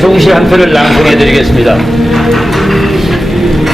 개송시 한 편을 낭송해 드리겠습니다.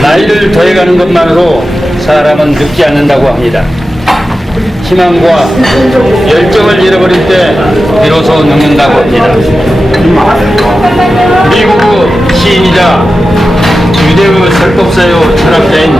나이를 더해가는 것만으로 사람은 늙지 않는다고 합니다. 희망과 열정을 잃어버릴 때 비로소 늙는다고 합니다. 미국의 시인이자 유대의 설법사요 철학자인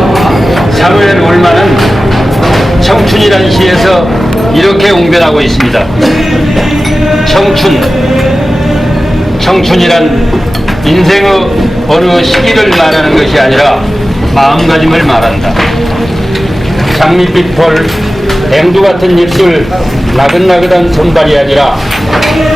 사무엘 울만은 청춘이라는 시에서 이렇게 웅변하고 있습니다. 청춘, 청춘이란 인생의 어느 시기를 말하는 것이 아니라 마음가짐을 말한다. 장밋빛 볼, 앵두 같은 입술, 나긋나긋한 손발이 아니라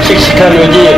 씩씩한 의지,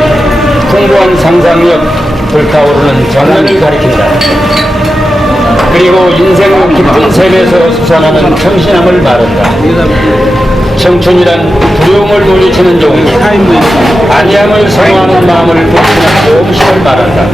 풍부한 상상력, 불타오르는 정원을 가리킨다. 그리고 인생의 깊은 샘에서 솟아나는 청신함을 말한다. 청춘이란 두려움을 물리치는 용기, 안양을 선호하는 마음을 불치는 모험심을 말한다.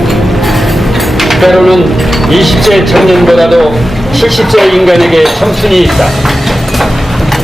때로는 20세 청년보다도 70세 인간에게 청춘이 있다.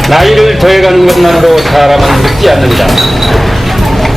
나이를 더해가는 것만으로 사람은 늙지 않는다.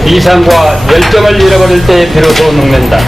이상과 열정을 잃어버릴 때 비로소 늙는다.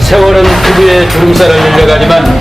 세월은 특유의 주름살을 늘려가지만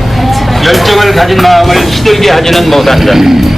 열정을 가진 마음을 시들게 하지는 못한다.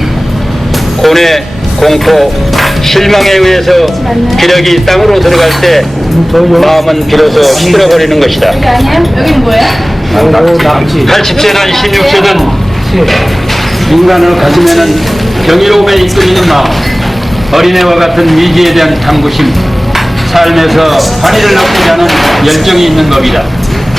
고뇌, 공포, 실망에 의해서 기력이 땅으로 들어갈 때 마음은 비로소 시들어버리는 것이다. 여기는 뭐예요? 80세든 16세든 인간을 가슴에는 경이로움에 이끌리는 마음, 어린애와 같은 미지에 대한 탐구심, 삶에서 환희를 얻고자 하는 열정이 있는 법이다.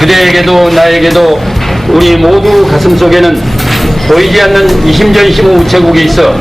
그대에게도 나에게도 우리 모두 가슴 속에는 보이지 않는 이심전심의 우체국이 있어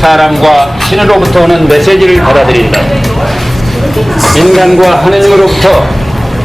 사람과 신으로부터 오는 메시지를 받아들인다. 인간과 하느님으로부터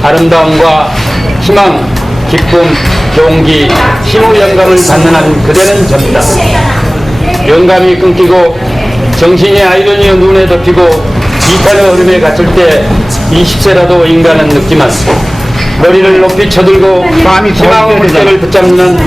아름다움과 희망, 기쁨, 용기, 힘의 영감을 받는 한 그대는 젊다. 영감이 끊기고 정신이 아이러니의 눈에 덮이고 이탄의 얼음에 갇힐 때 20세라도 인간은 늙지만 머리를 높이 쳐들고 마음이 희망의 물결을 붙잡는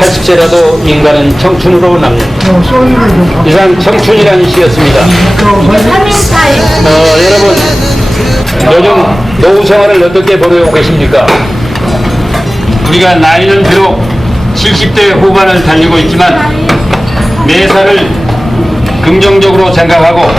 80세라도 인간은 청춘으로 남는다. 이상 청춘이라는 시였습니다. 3인 타임. 어, 여러분, 요즘 노후 생활을 어떻게 보내고 계십니까? 우리가 나이는 비록 70대 후반을 달리고 있지만 매사를 긍정적으로 생각하고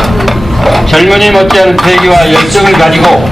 젊은이 못지않은 패기와 열정을 가지고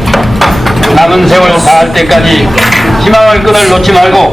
남은 세월 다할 때까지 희망을 끈을 놓지 말고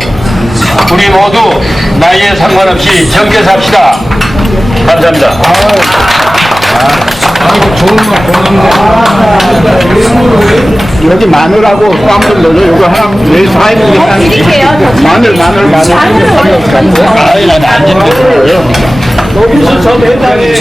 우리 모두 나이에 상관없이 젊게 삽시다. 감사합니다. 여기 마늘하고 쌈을 넣어줘. 이거 하나 내서 하이니까 드릴게요. 저 마늘, 마늘, 마늘. 아이, 난안 됩니다. 여기서 저 매장에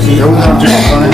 배운 사람 좀 없다네.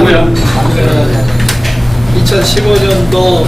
뭐야? 2015년도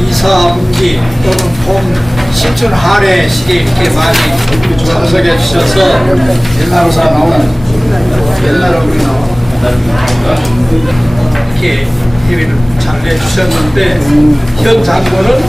2, 4분기 또는 봄 신춘 할애 시기에 이렇게 많이 참석해 주셔서 옛날사 나오는 옛날 얼굴이 나 와. 이렇게 예배를 잘 내주셨는데 현 잔고는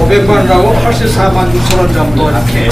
500만 원하고 84만 6천 원 정도 이렇게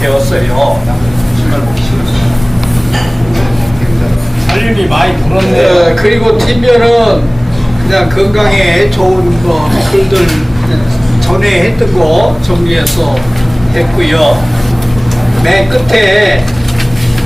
되었어요. 정말 싫어요. 살림이 많이 불었네. 네, 그리고 뒷면은 그냥 건강에 좋은 거 글들 전에 했던 거 정리해서 했고요. 맨 끝에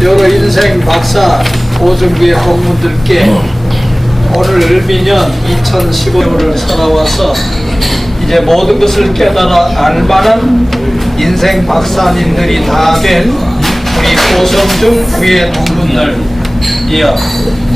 여러 인생 박사 보증기의 공무들께 오늘 민년 2015년을 살아와서 이제 모든 것을 깨달아 알만한 인생 박사님들이 다 된 우리 고성중 위의 동문들 이어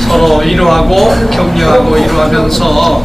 서로 위로하고 격려하고 위로하면서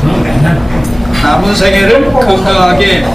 남은 생애를 건강하게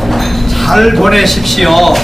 잘 보내십시오.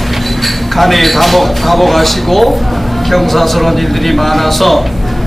간에 다복, 다복하시고 경사스러운 일들이 많아서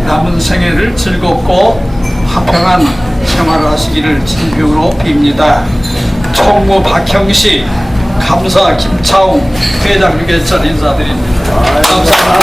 남은 생애를 즐겁고 화평한 생활을 하시기를 진심으로 빕니다. 총무 박형식, 감사 김차웅 회장 유계철 인사드립니다. 감사합니다.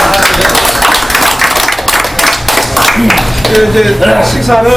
그 이제 식사는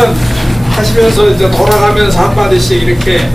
하시면서 이제 돌아가면서 한마디씩 이렇게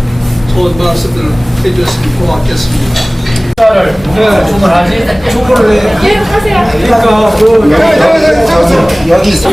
좋은 말씀들 해주시면 고맙겠습니다. 네, 주문하지? 주문을 해. 예, 하세요. 그러니까 그 여기 있어.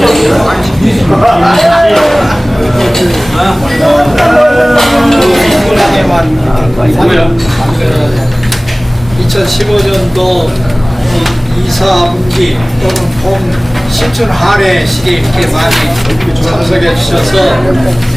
뭐야? 2015년도 2, 4분기 또는 봄 신춘 할애 시기에 이렇게 많이 참석해 주셔서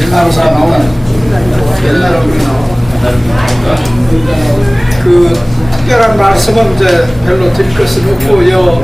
옛날사 나오는 옛날 얼굴이 나와. 그 특별한 말씀은 이제 별로 드릴 것은 없고 요.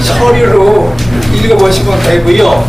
서류로 읽어보시면 되고요.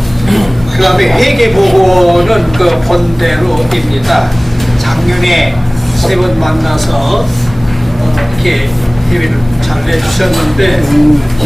그 다음에 회계보고는 그 본대로입니다. 작년에 세 번 만나서 어, 이렇게 회의를 잘 내주셨는데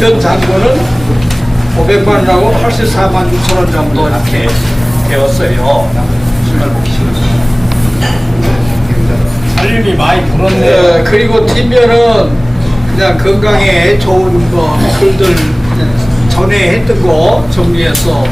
현 잔고는 500만 원하고 84만 6천 원 정도 이렇게 되었어요. 정말 보기 싫어요. 살림이 많이 불었네. 네, 그리고 뒷면은 그냥 건강에 좋은 거 글들 전에 했던 거 정리해서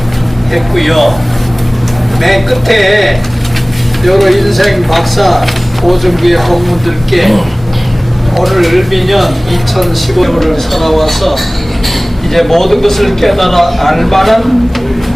했고요. 맨 끝에 여러 인생 박사 보증기의 공무들께 오늘 민년 2015년을 살아와서 이제 모든 것을 깨달아 알만한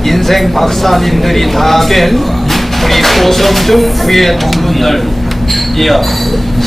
인생 박사님들이 다 된 우리 고성중 위의 동문들 이어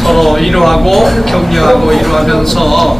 서로 위로하고 격려하고 위로하면서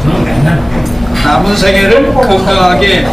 남은 생애를 건강하게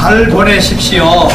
잘 보내십시오.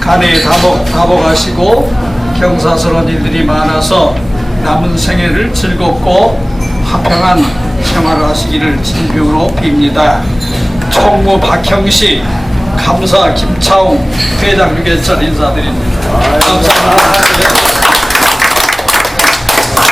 간에 다복, 다복하시고 경사스러운 일들이 많아서 남은 생애를 즐겁고 화평한 생활을 하시기를 진심으로 빕니다. 총무 박형식, 감사 김차웅 회장 유계철 인사드립니다. 감사합니다.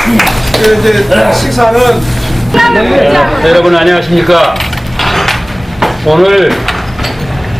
그 이제 식사는 네, 여러분 안녕하십니까? 오늘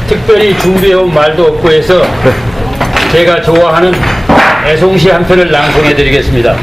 특별히 준비해온 말도 없고 해서 제가 좋아하는 애송시 한 편을 낭송해 드리겠습니다.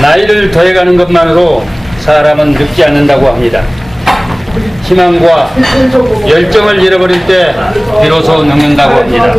나이를 더해가는 것만으로 사람은 늙지 않는다고 합니다. 희망과 열정을 잃어버릴 때 비로소 늙는다고 합니다.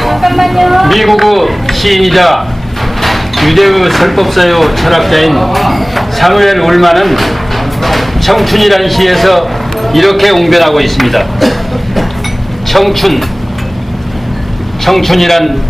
잠깐만요. 미국의 시인이자 유대의 설법사요 철학자인 사무엘 울만은 청춘이란 시에서 이렇게 옹변하고 있습니다. 청춘, 청춘이란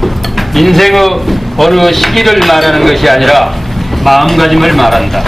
인생의 어느 시기를 말하는 것이 아니라 마음가짐을 말한다.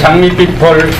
장밋빛 볼,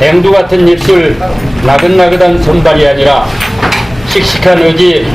앵두 같은 입술, 나긋나긋한 손발이 아니라 씩씩한 의지,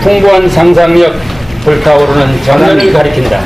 풍부한 상상력, 불타오르는 정열을 가리킨다.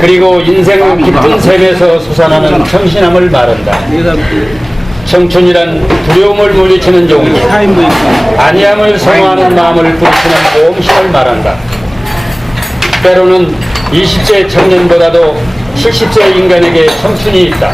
그리고 인생의 깊은 샘에서 솟아나는 청신함을 말한다. 청춘이란 두려움을 물리치는 종이 아니함을 선호하는 마음을 부르치는 모험심을 말한다. 때로는 20세 청년보다도 70세 인간에게 청춘이 있다.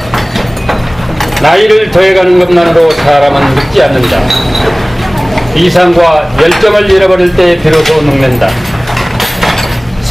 나이를 더해가는 것만으로 사람은 늙지 않는다. 이상과 열정을 잃어버릴 때 비로소 늙는다.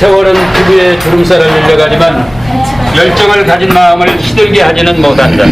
세월은 피부에 주름살을 늘려가지만 열정을 가진 마음을 시들게 하지는 못한다.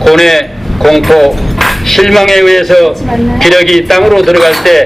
고뇌, 공포, 실망에 의해서 기력이 땅으로 들어갈 때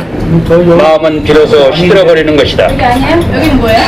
마음은 비로소 시들어버리는 것이다. 여기 아니에요? 여기는 뭐예요?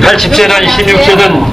80세든 16세든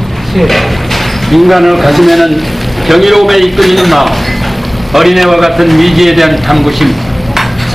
인간을 가슴에는 경이로움에 이끌리는 마음, 어린애와 같은 미지에 대한 탐구심,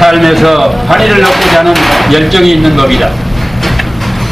삶에서 환희를 얻고자 하는 열정이 있는 법이다.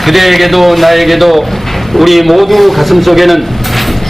그대에게도 나에게도 우리 모두 가슴 속에는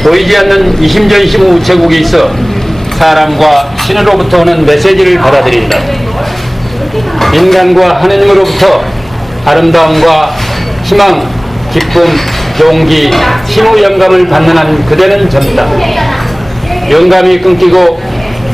보이지 않는 이심전심 우체국이 있어 사람과 신으로부터 오는 메시지를 받아들인다. 인간과 하느님으로부터 아름다움과 희망, 기쁨, 용기, 신우 영감을 받는 한 그대는 젊다. 영감이 끊기고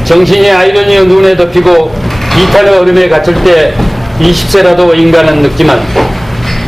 정신이 아이러니의 눈에 덮이고 비탄의 얼음에 갇힐 때 20세라도 인간은 늙지만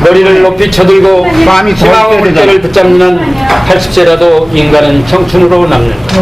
머리를 높이 쳐들고 희망의 있게 물결을 붙잡는 한 80세라도 인간은 청춘으로 남는다.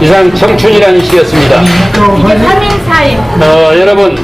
이상 청춘이라는 시였습니다. 3인 4인. 어, 여러분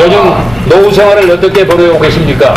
요즘 노후 생활을 어떻게 보내고 계십니까?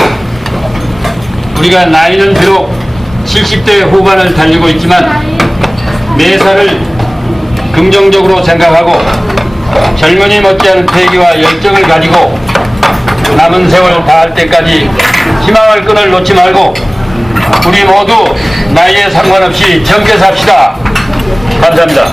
우리가 나이는 비록 70대 후반을 달리고 있지만 매사를 긍정적으로 생각하고 젊은이 못지않은 패기와 열정을 가지고 남은 세월 다할 때까지 희망을 끈을 놓지 말고 우리 모두 나이에 상관없이 젊게 삽시다. 감사합니다.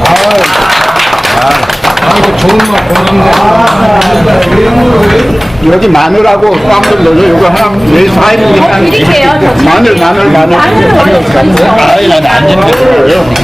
여기 마늘하고 쌈을 넣어서 이거 하나 내 사이에 어, 마늘 마늘 마늘 아이 난안 짓는 거예요.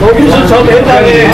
여기서 저 대장에